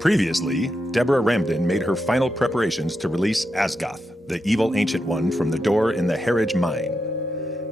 Previously, Deborah Ramden made her final preparations to release Asgoth, the evil ancient one, from the door in the Harridge mine.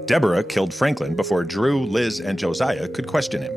Deborah killed Franklin before Drew, Liz, and Josiah could question him.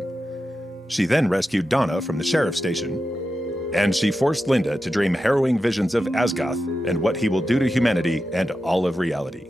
She then rescued Donna from the sheriff's station, and she forced Linda to dream harrowing visions of Asgoth and what he will do to humanity and all of reality.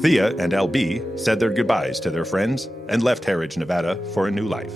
Thea and LB said their goodbyes to their friends and left Harridge, Nevada for a new life.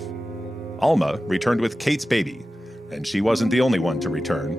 Alma returned with Cate's baby, and she wasn't the only one to return.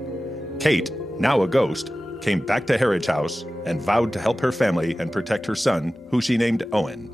Cate, now a ghost, came back to Harridge House and vowed to help her family and protect her son, who she named Owen.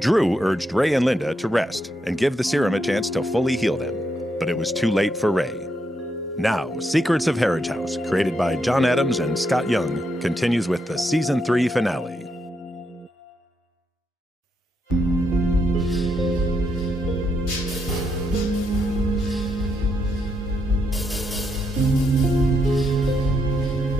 Drew urged Ray and Linda to rest and give the serum a chance to fully heal them, but it was too late for Ray. Now, Secrets of Harridge House, created by John Adams and Scott Young, continues with the season 3 finale.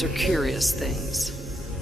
Are curious things.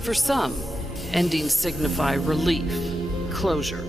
For some, endings signify relief, closure.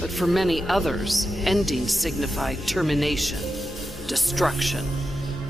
But for many others, endings signify termination, destruction.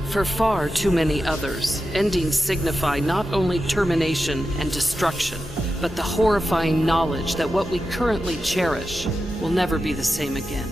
For far too many others, endings signify not only termination and destruction, but the horrifying knowledge that what we currently cherish will never be the same again.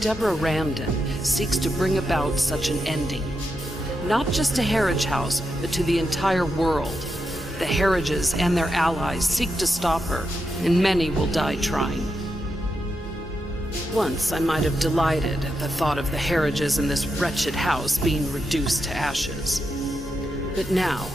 Deborah Ramden seeks to bring about such an ending, not just to Harridge House, but to the entire world. The Harridges and their allies seek to stop her, and many will die trying. Once I might have delighted at the thought of the Harridges in this wretched house being reduced to ashes. But now,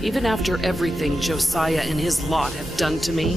even after everything Josiah and his lot have done to me,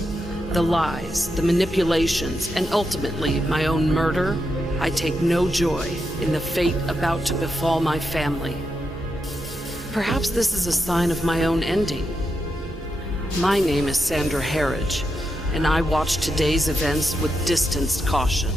the lies, the manipulations, and ultimately my own murder, I take no joy in the fate about to befall my family. Perhaps this is a sign of my own ending. My name is Sandra Harridge, and I watch today's events with distanced caution.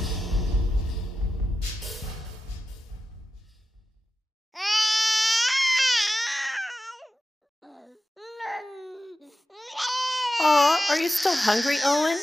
Are you still hungry, Owen?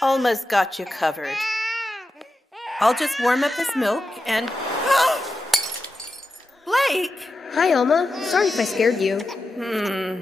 Alma's got you covered. I'll just warm up this milk and. Blake! Hi, Alma. Sorry if I scared you. Hmm.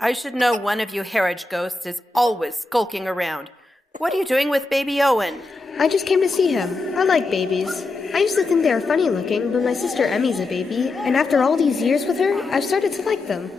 I should know one of you Harridge ghosts is always skulking around. What are you doing with baby Owen? I just came to see him. I like babies. I used to think they were funny looking, but my sister Emmy's a baby, and after all these years with her, I've started to like them.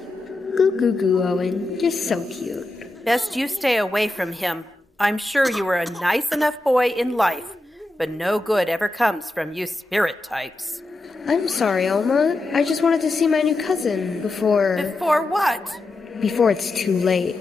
Goo goo goo, Owen. You're so cute. Best you stay away from him. I'm sure you were a nice enough boy in life, but no good ever comes from you spirit types. I'm sorry, Alma. I just wanted to see my new cousin before. Before what? Before it's too late.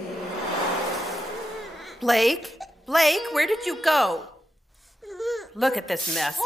Blake? Blake, where did you go? Look at this mess.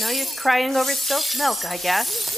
No use crying over spilt milk, I guess.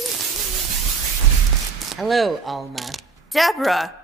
Hello, Alma. Deborah!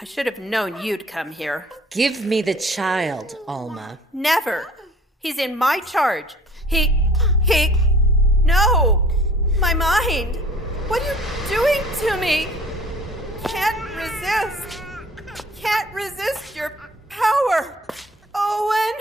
I should have known you'd come here. Give me the child, Alma. Never. He's in my charge. He. he. No! My mind! What are you doing to me? Can't resist. Can't resist your power. Owen!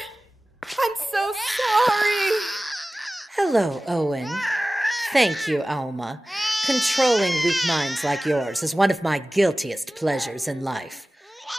I'm so sorry. Hello, Owen. Thank you, Alma. Controlling weak minds like yours is one of my guiltiest pleasures in life.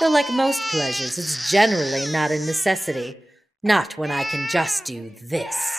Though, like most pleasures, it's generally not a necessity. Not when I can just do this.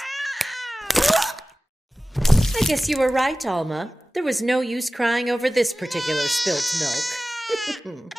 I guess you were right, Alma. There was no use crying over this particular spilt milk.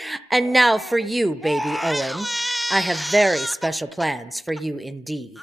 and now for you, baby Owen. I have very special plans for you indeed.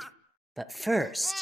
But first,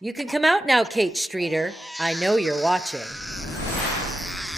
you can come out now, Cate Streetor. I know you're watching.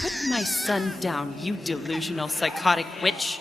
Put my son down, you delusional psychotic witch.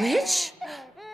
Witch?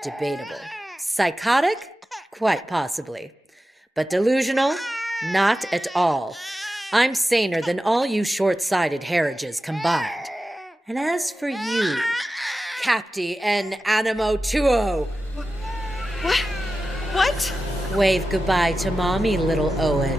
Debatable. Psychotic? Quite possibly. But delusional? Not at all. I'm saner than all you short sighted Harridges combined. And as for you, Capti en animo tuo. What? What? Wave goodbye to mommy, little Owen.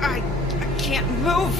I, I can't move.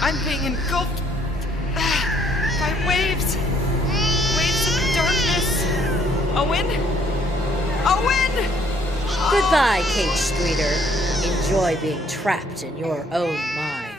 I'm being engulfed ah, by waves. Waves of darkness. Owen? Owen! Goodbye, Cate Streetor. Enjoy being trapped in your own mind.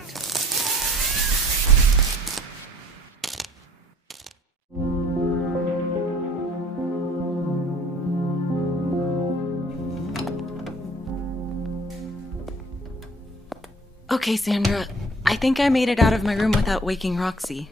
Okay, Sandra. I think I made it out of my room without waking Roxie.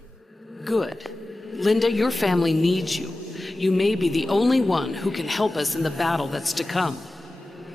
Good. Linda, your family needs you. You may be the only one who can help us in the battle that's to come.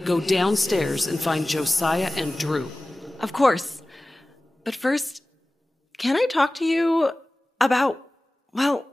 Go downstairs and find Josiah and Drew. Of course. But first, can I talk to you about, well,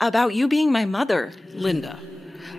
about you being my mother? Linda,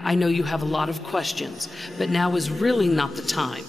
I know you have a lot of questions, but now is really not the time.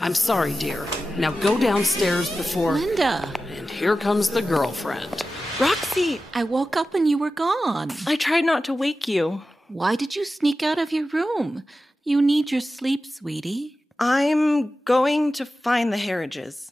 I'm sorry, dear. Now go downstairs before. Linda, And here comes the girlfriend. Roxie, I woke up and you were gone. I tried not to wake you. Why did you sneak out of your room? You need your sleep, sweetie. I'm going to find the Harridges.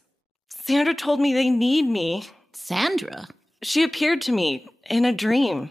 Sandra told me they need me. Sandra? She appeared to me in a dream.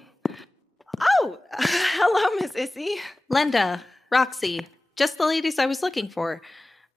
Oh, hello, Miss Issy. Linda, Roxie, just the ladies I was looking for.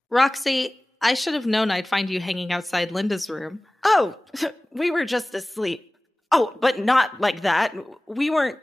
Roxie, I should have known I'd find you hanging outside Linda's room. Oh, we were just asleep. Oh, but not like that. We weren't.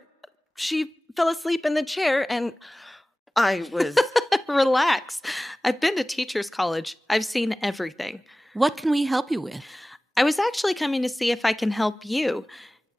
She fell asleep in the chair and I was. Relax. I've been to teacher's college. I've seen everything. What can we help you with? I was actually coming to see if I can help you.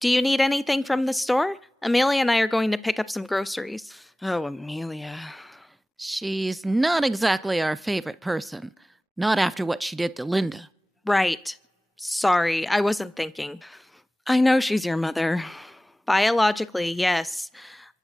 Do you need anything from the store? Amelia and I are going to pick up some groceries. oh, Amelia. She's not exactly our favorite person. Not after what she did to Linda. Right. Sorry, I wasn't thinking. I know she's your mother. Biologically, yes.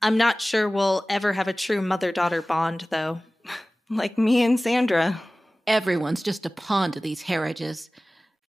I'm not sure we'll ever have a true mother daughter bond, though. Like me and Sandra. Everyone's just a pawn to these Harridges.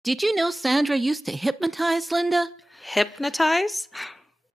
Did you know Sandra used to hypnotize Linda? Hypnotize?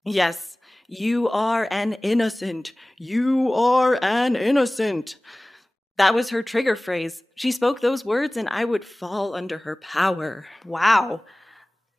Yes, you are an innocent. You are an innocent. That was her trigger phrase. She spoke those words and I would fall under her power. Wow.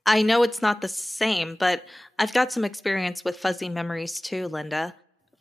I know it's not the same, but I've got some experience with fuzzy memories too, Linda.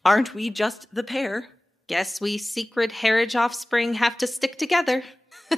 Aren't we just the pair? Guess we secret Harridge offspring have to stick together.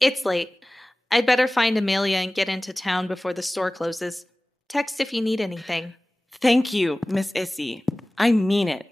it's late. I'd better find Amelia and get into town before the store closes. Text if you need anything. Thank you, Miss Issy. I mean it.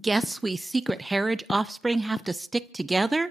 Guess we secret Harridge offspring have to stick together?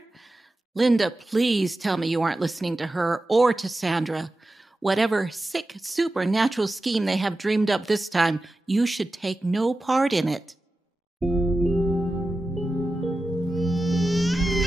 Linda, please tell me you aren't listening to her or to Sandra. Whatever sick supernatural scheme they have dreamed up this time, you should take no part in it.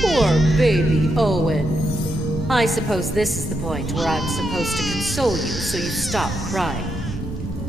Poor baby Owen. I suppose this is the point where I'm supposed to console you so you stop crying.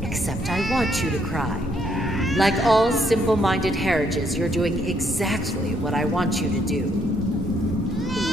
Except I want you to cry. Like all simple minded Harridges, you're doing exactly what I want you to do.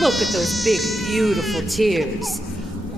Look at those big, beautiful tears.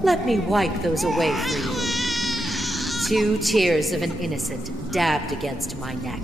Let me wipe those away for you. Two tears of an innocent dabbed against my neck.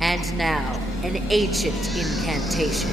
And now, an ancient incantation.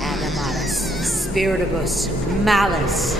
Animatus Spiritibus Malus.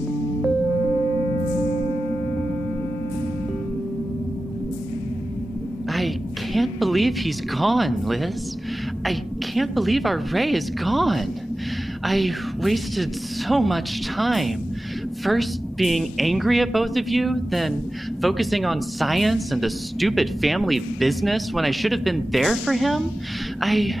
Believe he's gone, Liz. I can't believe our Ray is gone. I wasted so much time. First being angry at both of you, then focusing on science and the stupid family business when I should have been there for him. I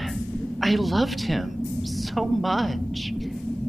I loved him so much.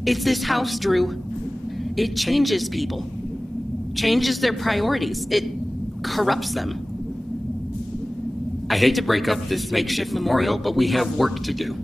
It's this house, Drew. It changes people, changes their priorities, it corrupts them. I hate to break up this makeshift memorial, but we have work to do.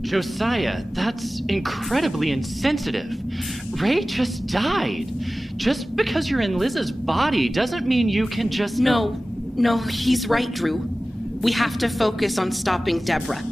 Josiah, that's incredibly insensitive. Ray just died. Just because you're in Liz's body doesn't mean you can just. No, no, he's right, Drew. We have to focus on stopping Deborah.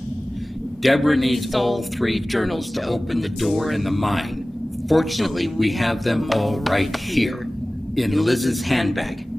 Deborah needs all three journals to open the door in the mine. Fortunately, we have them all right here, in Liz's handbag.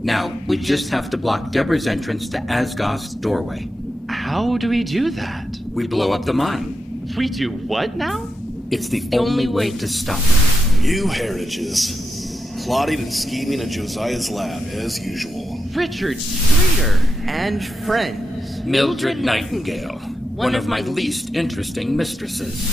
Now, we just have to block Deborah's entrance to Asgoth's doorway. How do we do that? We blow up the mine. We do what now? It's the, only, way, to stop it. You Harridges. Plotting and scheming at Josiah's lab, as usual. Richard Streetor. And friends. Mildred Nightingale, one of my least interesting mistresses.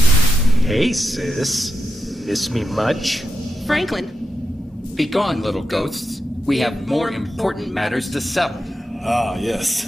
Hey, sis. Miss me much? Franklin, Begone, little ghosts. We have more important matters to settle. Ah, yes.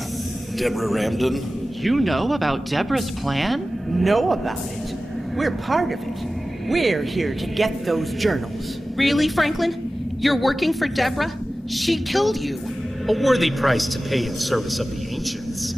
Deborah Ramden. You know about Deborah's plan? Know about it. We're part of it. We're here to get those journals. Really, Franklin? You're working for Deborah? She killed you. A worthy price to pay in service of the ancients.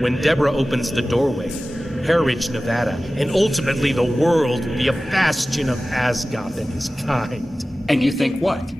When Deborah opens the doorway, Harridge, Nevada, and ultimately the world will be a bastion of Asgoth and his kind. And you think what?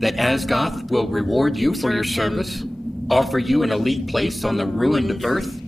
That Asgoth will reward you for your service? Offer you an elite place on the ruined earth?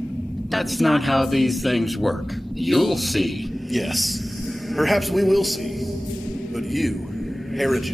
That's not how these things work. You'll see. Yes. Perhaps we will see. But you, Harridge,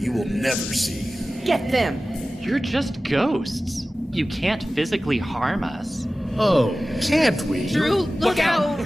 you will never see. Get them! You're just ghosts. You can't physically harm us. Oh, can't we? Drew, look out!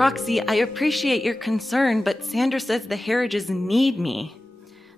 Roxie, I appreciate your concern, but Sandra says the Harridges need me.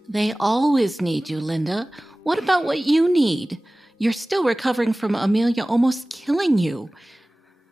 They always need you, Linda. What about what you need? You're still recovering from Amelia almost killing you.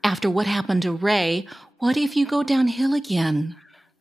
After what happened to Ray, what if you go downhill again?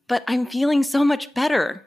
But I'm feeling so much better.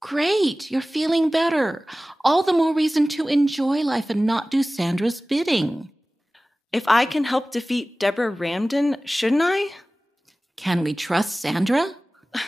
Great, you're feeling better. All the more reason to enjoy life and not do Sandra's bidding. If I can help defeat Deborah Ramden, shouldn't I? Can we trust Sandra?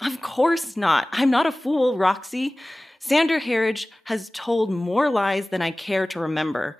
Of course not. I'm not a fool, Roxie. Sandra Harridge has told more lies than I care to remember.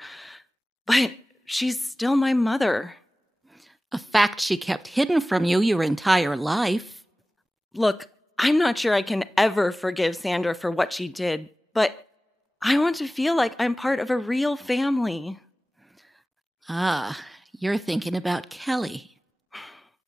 But she's still my mother. A fact she kept hidden from you your entire life. Look, I'm not sure I can ever forgive Sandra for what she did, but I want to feel like I'm part of a real family. Ah, you're thinking about Kelly.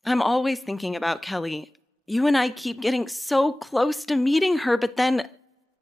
I'm always thinking about Kelly. You and I keep getting so close to meeting her, but then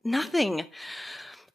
nothing.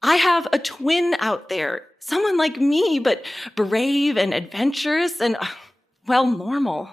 I have a twin out there, someone like me, but brave and adventurous and, uh, well, normal.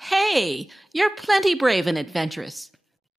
Hey, you're plenty brave and adventurous.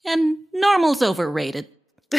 And normal's overrated.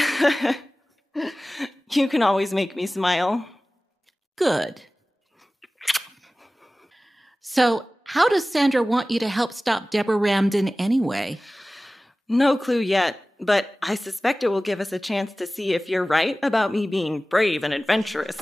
you can always make me smile. Good. So, how does Sandra want you to help stop Deborah Ramden anyway? No clue yet, but I suspect it will give us a chance to see if you're right about me being brave and adventurous.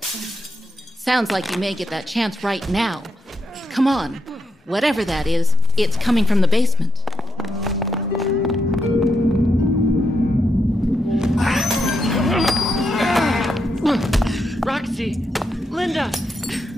Sounds like you may get that chance right now. Come on. Whatever that is, it's coming from the basement. Roxie! Linda!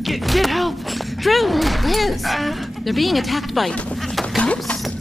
Get, get help! Drew! Liz! They're being attacked by ghosts?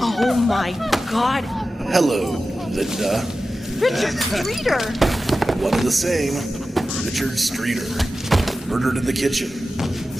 oh my god! Hello, Linda. Richard Streetor! One and the same. Richard Streetor. Murdered in the kitchen.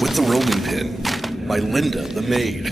With the rolling pin. By Linda, the maid.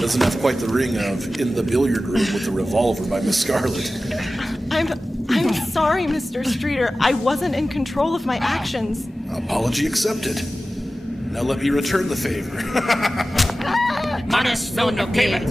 Doesn't have quite the ring of In the Billiard Room with the Revolver by Miss Scarlet. I'm I'm sorry, Mr. Streetor. I wasn't in control of my actions. Apology accepted. Now let me return the favor. Manes no no payment.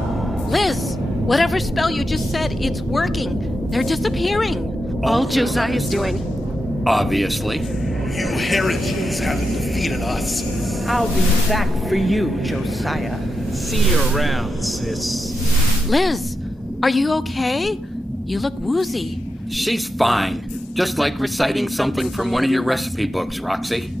Liz, whatever spell you just said, it's working. They're disappearing. All Josiah's doing. Obviously. You heretics haven't defeated us. I'll be back for you, Josiah. See you around, sis. Liz, are you okay? You look woozy. She's fine. Just like reciting something from one of your recipe books, Roxie.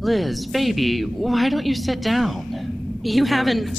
Liz, baby, why don't you sit down? You haven't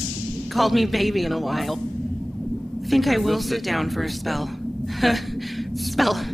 called me baby in a while. I think I will sit down for a spell. spell.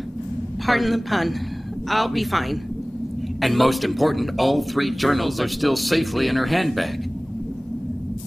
Pardon the pun. I'll be fine. And most important, all three journals are still safely in her handbag.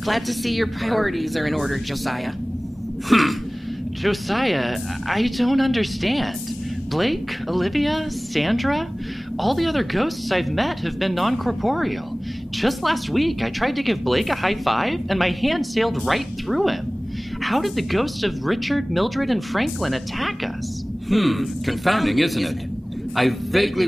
Glad to see your priorities are in order, Josiah. Hmm. Josiah, I don't understand. Blake, Olivia, Sandra, all the other ghosts I've met have been non corporeal. Just last week, I tried to give Blake a high five, and my hand sailed right through him. How did the ghosts of Richard, Mildred, and Franklin attack us? Hmm, confounding, isn't it? I vaguely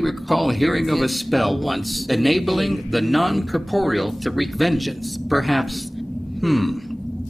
recall hearing of a spell once enabling the non corporeal to wreak vengeance. Perhaps. Hmm.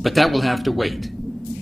But that will have to wait.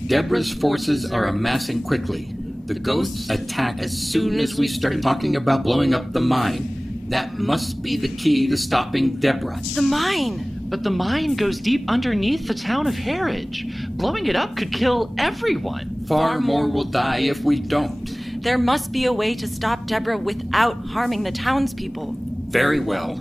Deborah's forces are amassing quickly. The ghosts attack as soon as we start talking about blowing up the mine. That must be the key to stopping Deborah. The mine! But the mine goes deep underneath the town of Harridge. Blowing it up could kill everyone. Far more will die if we don't. There must be a way to stop Deborah without harming the townspeople. Very well.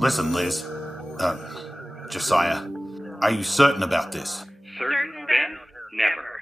Listen, Liz. Uh, Josiah, are you certain about this? Certain, Ben? Never.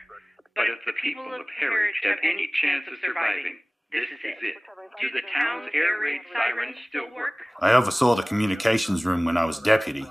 But if the people of Harridge have any chance of surviving, this is it. Do the town's air raid sirens still work? I oversaw the communications room when I was deputy.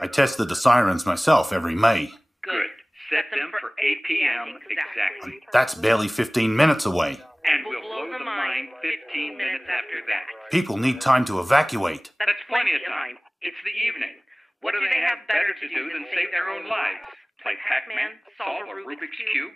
I tested the sirens myself every May. Good. Set them for 8 p.m. exactly. That's barely 15 minutes away. And we'll blow the mine 15 minutes after that. People need time to evacuate. That's plenty of time. It's the evening. What do they have better to do than save their own lives? Play Pac-Man? Solve a Rubik's Cube?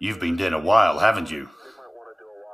You've been dead a while, haven't you?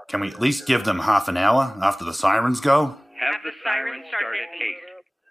Can we at least give them half an hour after the sirens go? Have the sirens start at 8.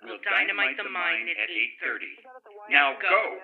We'll dynamite the mine at 8.30. Now go!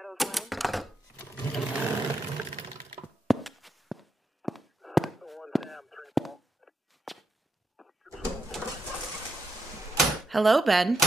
Hello, Ben.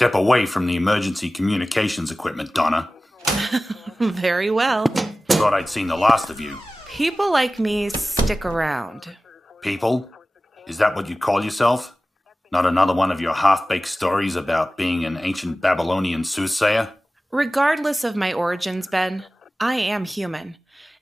Step away from the emergency communications equipment, Donna. Very well. Thought I'd seen the last of you. People like me stick around. People? Is that what you call yourself? Not another one of your half baked stories about being an ancient Babylonian soothsayer? Regardless of my origins, Ben, I am human.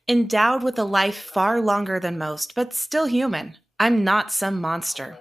Endowed with a life far longer than most, but still human. I'm not some monster.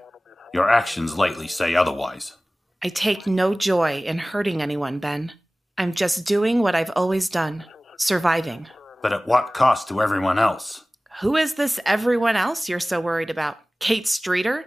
Your actions lately say otherwise. I take no joy in hurting anyone, Ben. I'm just doing what I've always done surviving. But at what cost to everyone else? Who is this everyone else you're so worried about? Cate Streetor?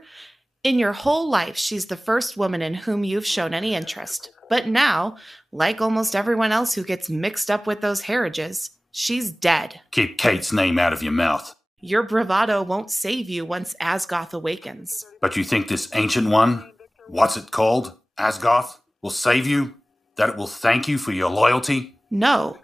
In your whole life, she's the first woman in whom you've shown any interest. But now, like almost everyone else who gets mixed up with those Harridges, she's dead. Keep Cate's name out of your mouth. Your bravado won't save you once Asgoth awakens. But you think this ancient one, what's it called? Asgoth, will save you? That it will thank you for your loyalty? No.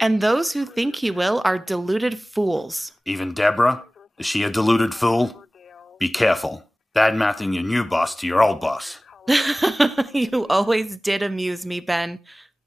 And those who think he will are deluded fools. Even Deborah? Is she a deluded fool? Be careful. Bad mouthing your new boss to your old boss. you always did amuse me, Ben.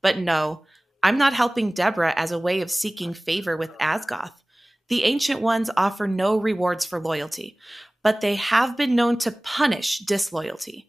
But no, I'm not helping Deborah as a way of seeking favor with Asgoth. The Ancient Ones offer no rewards for loyalty, but they have been known to punish disloyalty.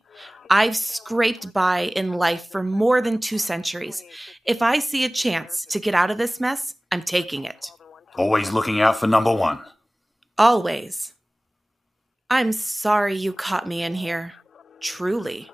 I've scraped by in life for more than two centuries. If I see a chance to get out of this mess, I'm taking it. Always looking out for number one. Always. I'm sorry you caught me in here. Truly.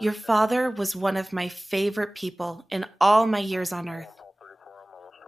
Your father was one of my favorite people in all my years on Earth.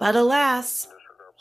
But alas,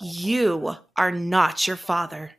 you are not your father.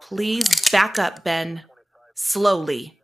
Please back up, Ben. Slowly.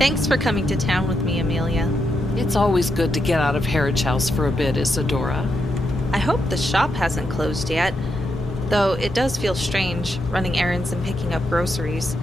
Thanks for coming to town with me, Amelia. It's always good to get out of Harridge House for a bit, Isadora. I hope the shop hasn't closed yet, though it does feel strange running errands and picking up groceries.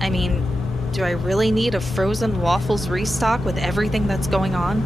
I mean, do I really need a frozen waffles restock with everything that's going on?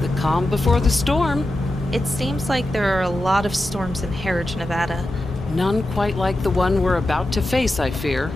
The calm before the storm. It seems like there are a lot of storms in Harridge, Nevada. None quite like the one we're about to face, I fear.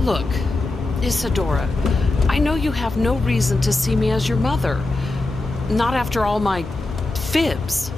Look, Isadora, I know you have no reason to see me as your mother. Not after all my fibs.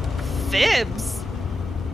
Fibs?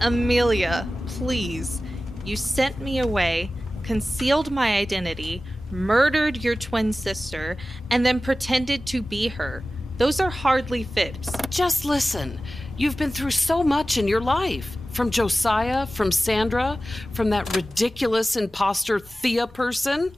Amelia, please. You sent me away, concealed my identity, murdered your twin sister, and then pretended to be her. Those are hardly fibs. Just listen. You've been through so much in your life. From Josiah, from Sandra, from that ridiculous imposter Thea person.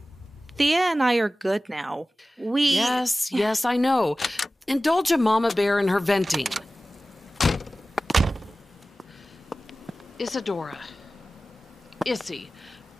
Thea and I are good now. We. Yes, yes, I know. Indulge a mama bear in her venting. Isadora. Issy,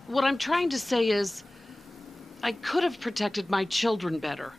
what I'm trying to say is, I could have protected my children better.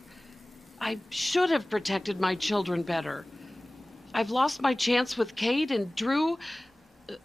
I should have protected my children better. I've lost my chance with Cate and Drew.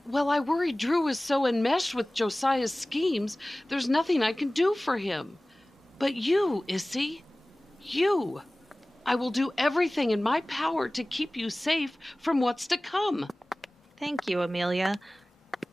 Well, I worry Drew is so enmeshed with Josiah's schemes, there's nothing I can do for him. But you, Issy, you. I will do everything in my power to keep you safe from what's to come. Thank you, Amelia.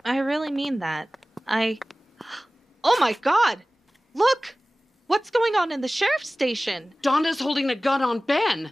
I really mean that. I. Oh my god! Look! What's going on in the sheriff's station? Donna's holding a gun on Ben.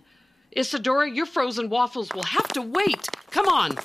Isadora, your frozen waffles will have to wait. Come on.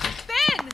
Ben!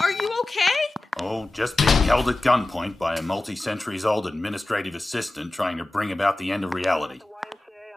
Are you okay? Oh, just being held at gunpoint by a multi centuries old administrative assistant trying to bring about the end of reality.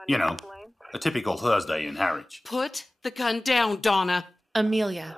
You know, a typical Thursday in Harridge. Put the gun down, Donna. Amelia.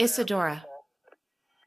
Isadora.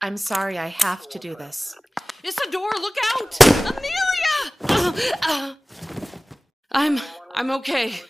I'm sorry I have to do this. Isadora, look out! Amelia! I'm I'm okay.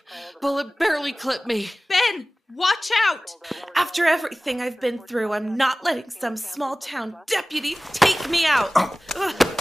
Bullet barely clipped me. Ben, watch out! After everything I've been through, I'm not letting some small town deputy take me out. Oh,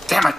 Damn it!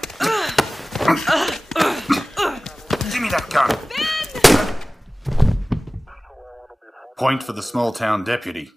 Give me that gun. Ben! Point for the small town deputy.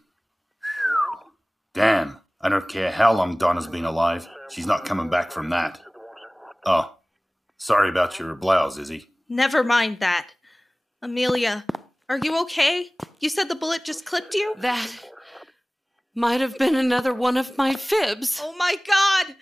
Damn, I don't care how long Donna's been alive. She's not coming back from that. Oh, sorry about your blouse, Issy. Never mind that. Amelia, are you okay? You said the bullet just clipped you? That might have been another one of my fibs. Oh my god!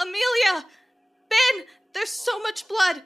Amelia! Ben, there's so much blood!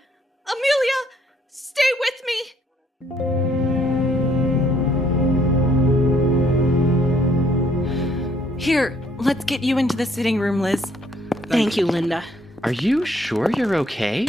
Amelia, stay with me! Here, let's get you into the sitting room, Liz. Thank you, Linda. Are you sure you're okay?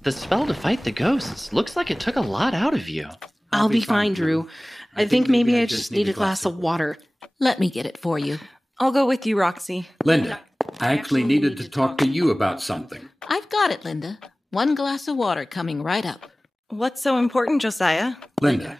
The spell to fight the ghosts looks like it took a lot out of you. I'll be fine, Drew. I think maybe I just need a glass of water. Let me get it for you. I'll go with you, Roxie. Linda, I actually needed to talk to you about something. I've got it, Linda. One glass of water coming right up. What's so important, Josiah? Linda,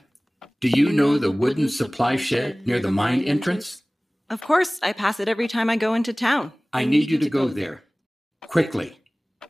do you know the wooden supply shed near the mine entrance? Of course, I pass it every time I go into town. I need you to go there. Quickly.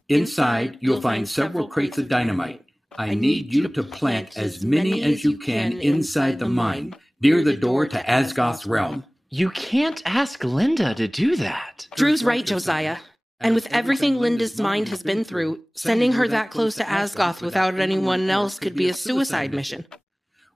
Inside, you'll find several crates of dynamite. I need you to plant as many as you can inside the mine, near the door to Asgoth's realm. You can't ask Linda to do that. Drew's right, Josiah. And with everything Linda's mind has been through, sending her that close to Asgoth without anyone else could be a suicide mission.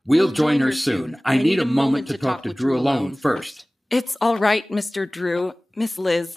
We'll join her soon. I need a moment to talk to Drew alone first. It's all right, Mr. Drew, Miss Liz.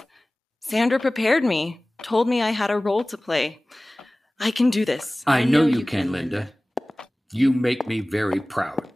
Sandra prepared me, told me I had a role to play. I can do this. I know you can, Linda. You make me very proud.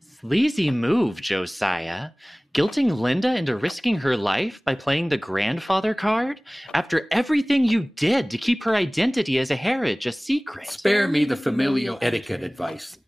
Sleazy move, Josiah. Guilting Linda into risking her life by playing the grandfather card after everything you did to keep her identity as a Harridge a secret. Spare me the familial etiquette advice.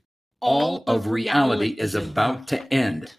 All of reality is about to end.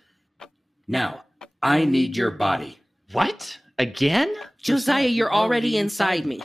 Now, I need your body. What? Again? Josiah, you're already inside me.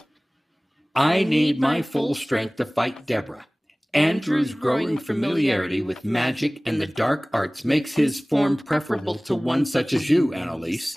I need my full strength to fight Deborah. Andrew's growing familiarity with magic and the dark arts makes his form preferable to one such as you, Annalise.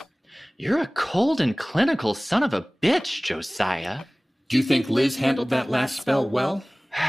You're a cold and clinical son of a bitch, Josiah. Do you think Liz handled that last spell well?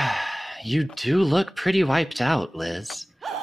you do look pretty wiped out, Liz.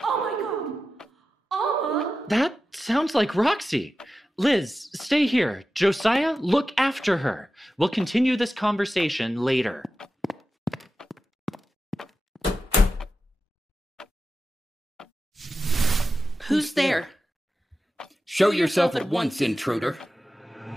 Oh my god! Alma! That sounds like Roxie. Liz, stay here. Josiah, look after her. We'll continue this conversation later. Who's there? Show yourself at once, intruder.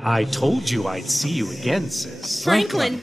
I told you I'd see you again, sis. Franklin!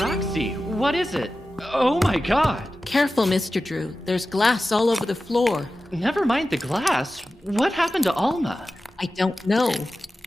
Roxie, what is it? Oh my god! Careful, Mr. Drew. There's glass all over the floor. Never mind the glass. What happened to Alma? I don't know.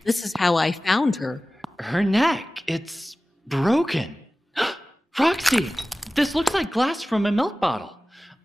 This is how I found her. Her neck. It's broken. Roxie, this looks like glass from a milk bottle.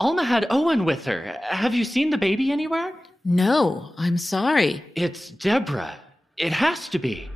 Alma had Owen with her. Have you seen the baby anywhere? No, I'm sorry. It's Deborah. It has to be.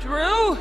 Drew!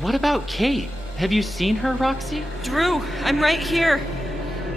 What about Kate? Have you seen her, Roxie? Drew, I'm right here.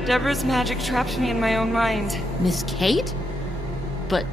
Deborah's magic trapped me in my own mind. Miss Cate? But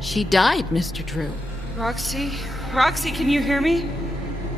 she died, Mr. Drew. Roxie? Roxie, can you hear me?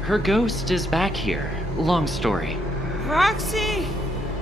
Her ghost is back here. Long story. Roxie!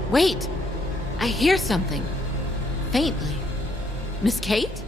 Wait! I hear something. Faintly. Miss Cate?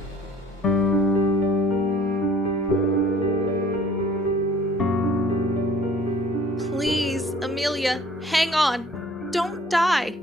Hang on. Don't die.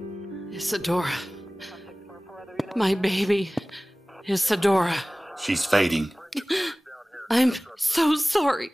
Isadora. My baby, Isadora. She's fading. I'm so sorry.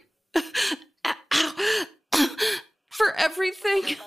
For everything.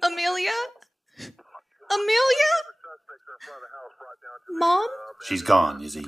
Amelia? Amelia? Mom? She's gone, Issy.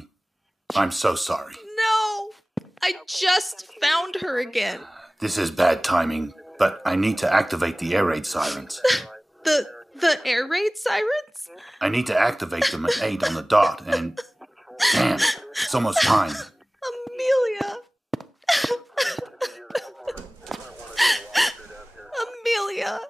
I'm so sorry. No! I just found her again. This is bad timing, but I need to activate the air raid sirens. The the air raid sirens? I need to activate them at 8 on the dot, and. Damn, it's almost time. Amelia. Amelia.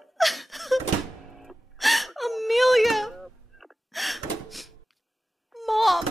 Amelia. Mom.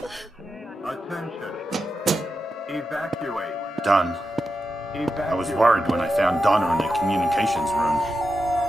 Attention. Evacuate. Done. I was worried when I found Donna in the communications room.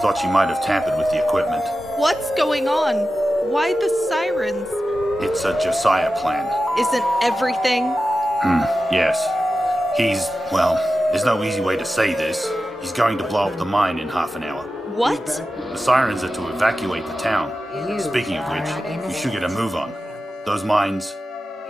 Thought she might have tampered with the equipment. What's going on? Why the sirens? It's a Josiah plan. Isn't everything? Hmm, yes. He's, well, there's no easy way to say this. He's going to blow up the mine in half an hour. What? The sirens are to evacuate the town. Speaking of which, we should get a move on. Those mines.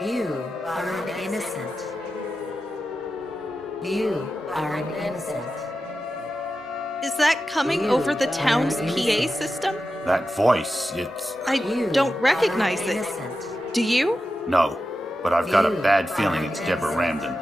You are an innocent. You are an innocent. Is that coming over the town's PA system? That voice, it's. I don't recognize it. Do you? No, but I've got a bad feeling it's Deborah Ramden.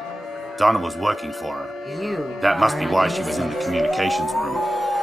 Donna was working for her. That must be why she was in the communications room.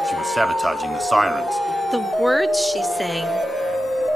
She was sabotaging the sirens. The words she's saying.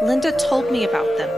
Linda told me about them.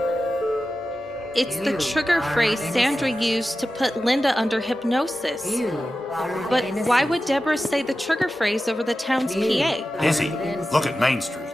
It's the trigger phrase Sandra used to put Linda under hypnosis. But why would Deborah say the trigger phrase over the town's PA? Issy, look at Main Street.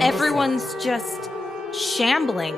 Everyone's just shambling.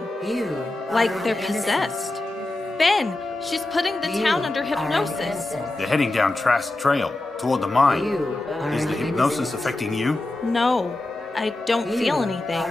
Like they're possessed. Ben, she's putting the town under hypnosis. They're heading down Trask Trail toward the mine. Is the hypnosis affecting you? No, I don't feel anything.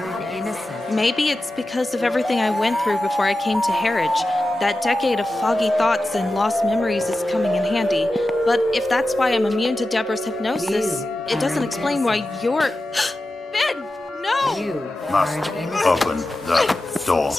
Maybe it's because of everything I went through before I came to Harridge. That decade of foggy thoughts and lost memories is coming in handy. But if that's why I'm immune to Deborah's hypnosis, it doesn't explain why you're. ben, no! You must open the door.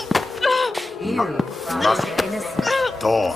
Mu- Must door.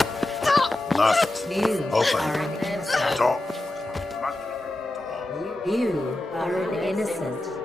Must open door. You are an innocent.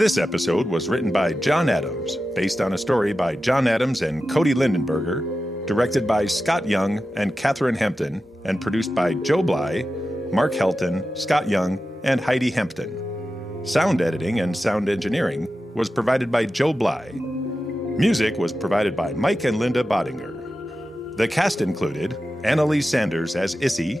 This episode was written by John Adams, based on a story by John Adams and Cody Lindenberger, directed by Scott Young and Kathryn Hampton, and produced by Joe Bly, Mark Helton, Scott Young, and Heidi Hampton. Sound editing and sound engineering was provided by Joe Bly. Music was provided by Mike and Linda Badinger. The cast included Annalize Sanders as Issy,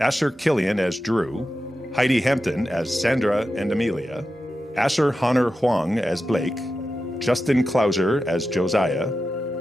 Asher Killian as Drew, Heidi Hampton as Sandra and Amelia, Asher Honor Hwang as Blake, Justin Clouser as Josiah,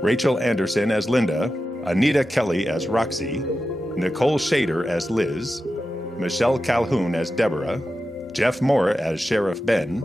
Rachel Anderson as Linda, Anita Kelley as Roxie, Nicole Schader as Liz, Michelle Calhoun as Deborah, Geoff Moore as Sheriff Ben,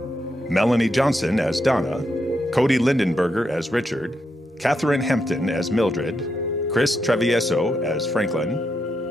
Melanie Johnson as Donna, Cody Lindenberger as Richard, Kathryn Hampton as Mildred, Cris Travieso as Franklin,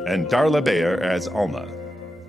and Darla Bayer as Alma.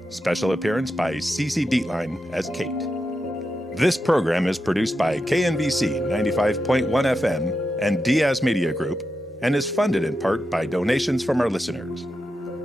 Special appearance by Cece Dietlein as Cate. This program is produced by KNVC 95.1 FM and Diaz Media Group and is funded in part by donations from our listeners.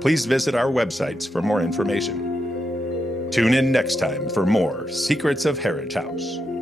Please visit our websites for more information. Tune in next time for more Secrets of Harridge House.